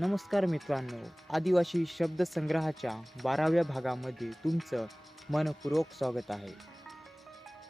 नमस्कार मित्रांनो आदिवासी शब्दसंग्रहाच्या बाराव्या भागामध्ये तुमचं मनपूर्वक स्वागत आहे.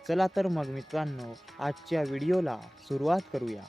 चला तर मग मित्रांनो आजच्या व्हिडिओला सुरुवात करूया.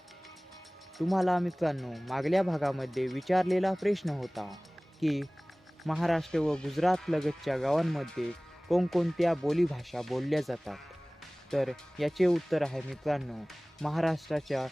तुम्हाला मित्रांनो मागल्या भागामध्ये विचारलेला प्रश्न होता की महाराष्ट्र व गुजरात लगतच्या गावांमध्ये कोणकोणत्या बोलीभाषा बोलल्या जातात? तर याचे उत्तर आहे मित्रांनो महाराष्ट्राच्या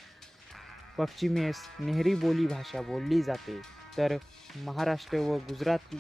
पश्चिमेस नेहरी बोली भाषा बोलली जाते. तर महाराष्ट्र व गुजरात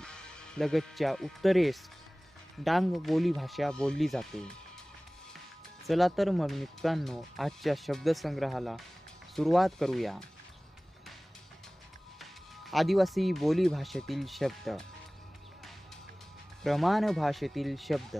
लगतच्या उत्तरेस डांग बोली भाषा बोलली जाते. चला तर मग मित्रांनो आजच्या शब्दसंग्रहाला सुरुवात करूया. आदिवासी बोली भाषेतील शब्द. प्रमाण भाषेतील शब्द.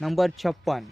नंबर छप्पन.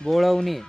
बोळवणे.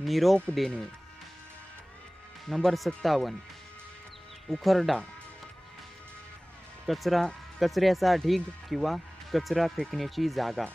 निरोप देणे. नंबर सत्तावन्न. उखरडा. कचरा कचऱ्याचा ढीग किंवा कचरा फेकण्याची जागा.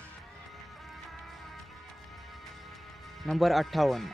नंबर अठ्ठावन्न.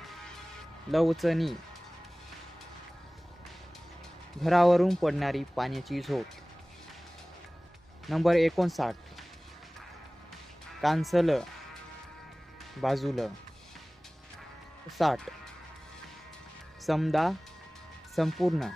लवचणी. घरावरून पडणारी पाण्याची झोप. नंबर एकोणसाठ. कांसल. बाजूलं. साठ. समदा. संपूर्ण.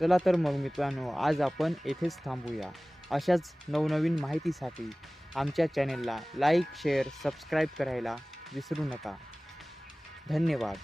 चला तर मग मित्रांनो आज आपण येथेच थांबूया. अशाच नवनवीन माहितीसाठी आमच्या चॅनेलला लाईक शेअर सबस्क्राईब करायला विसरू नका. धन्यवाद.